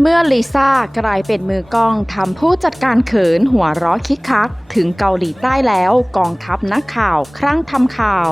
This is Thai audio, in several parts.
เมื่อลิซ่ากลายเป็นมือกล้องทำผู้จัดการเขินหัวร้อคิกคัก ถึงเกาหลีใต้แล้วกองทัพนักข่าวครั้งทำข่าว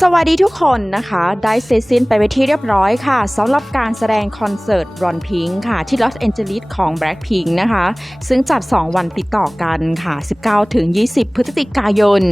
สวัสดีทุกคนนะคะได้เสร็จสิ้นไปไปที่เรียบร้อยค่ะสำหรับการแสดงคอนเสิร์ตรอนพิงค่ะ ที่ลอสแอนเจลิสของ Blackpink นะคะ ซึ่งจัด 2 วันติดต่อกันค่ะ 19 ถึง 20 พฤศจิกายน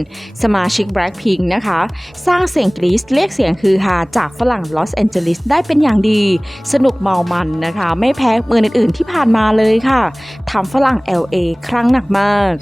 สมาชิก Blackpink นะคะ สร้างเสียงกรี๊ดเรียกเสียงคือฮาจากฝรั่งลอสแอนเจลิสได้เป็นอย่างดี สนุกเมามันนะคะ ไม่แพ้เมืองอื่นๆที่ผ่านมาเลยค่ะทำฝรั่ง LA ครั้งหนักมาก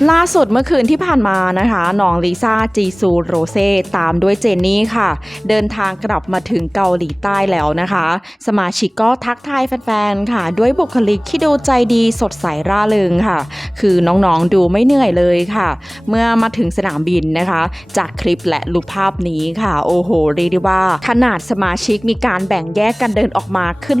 ล่าสุดเมื่อคืนที่ผ่านมานะคะน้องลิซ่าจีซูโรเซ่ตามด้วยเจนนี่ค่ะ เดินทางกลับมาถึงเกาหลีใต้แล้วนะคะ สมาชิกก็ทักทายแฟนๆค่ะ ด้วยบุคลิกที่ดูใจดีสดใสร่าเริงค่ะ คือน้องๆดูไม่เหนื่อยเลยค่ะ เมื่อมาถึงสนามบินนะคะ จากคลิปและรูปภาพนี้ค่ะ โอ้โหเรียกได้ว่า ขนาดสมาชิกมีการแบ่งแยกกันเดินออกมาขึ้น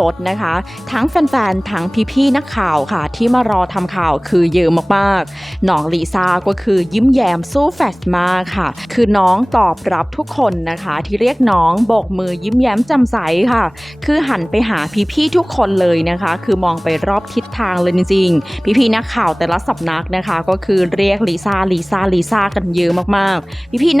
รถนะคะ ทั้งแฟนๆทั้งพี่ๆนักข่าวค่ะ ที่มารอทำข่าวคือเยอะมากๆน้องลิซ่าก็คือยิ้มแย้มสู้แฟชมากค่ะ คือน้องตอบรับทุกคนนะคะ ที่เรียกน้องโบกมือยิ้มแย้มจำใสค่ะ คือหันไปหาพี่ๆทุกคนเลยนะคะ คือมองไปรอบทิศทางเลยจริงๆพี่ๆนักข่าวแต่ละสำนักนะคะ ก็คือเรียกลิซ่าลิซ่าลิซ่ากันเยอะมากๆ พี่ๆ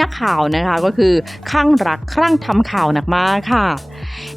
นักข่าวนะคะก็คือข้างรักคลั่งทำข่าวหนักมากค่ะ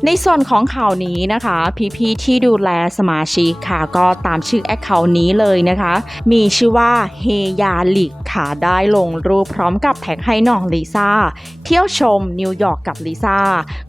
ในส่วนของข่าวนี้นะคะ พี่ๆที่ดูแลสมาชิกค่ะ ก็ตามชื่อแอคเคาท์นี้เลยนะคะ มีชื่อว่าเฮยาลิกค่ะได้ลงรูปพร้อมกับแท็กให้น้องลิซ่าเที่ยวชมนิวยอร์กกับลิซ่า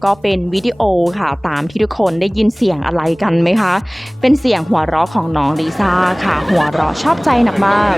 ก็เป็นวิดีโอค่ะตามที่ทุกคนได้ยินเสียงอะไรกันไหมคะ เป็นเสียงหัวเราะของน้องลิซ่าค่ะ หัวเราะชอบใจหนักมาก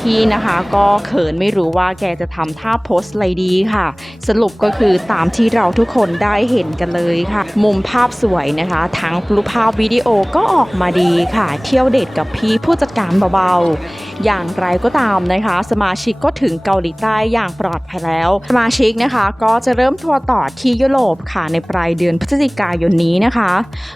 พี่ๆนะคะ ก็เขินไม่รู้ว่าแกจะทำท่าโพสอะไรดีค่ะ สรุปก็คือตามที่เราทุกคนได้เห็นกันเลยค่ะมุมภาพสวยนะคะ ทั้งรูปภาพวิดีโอก็ออกมาดีค่ะ เที่ยวเดทกับพี่ผู้จัดการเบาๆ อย่างไรก็ตามนะคะ สมาชิกก็ถึงเกาหลีใต้อย่างปลอดภัยแล้ว สมาชิกนะคะก็จะเริ่มทัวร์ต่อที่ยุโรปค่ะในปลายเดือนพฤศจิกายนนี้นะคะ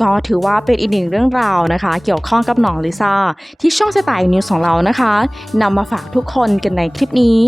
ก็ถือว่าเป็นอีกหนึ่งเรื่องราวนะคะ เกี่ยวข้องกับน้องลิซ่าที่ช่องสไตล์นิวส์ของเรานะคะนำมาฝากทุกคนกันในคลิปนี้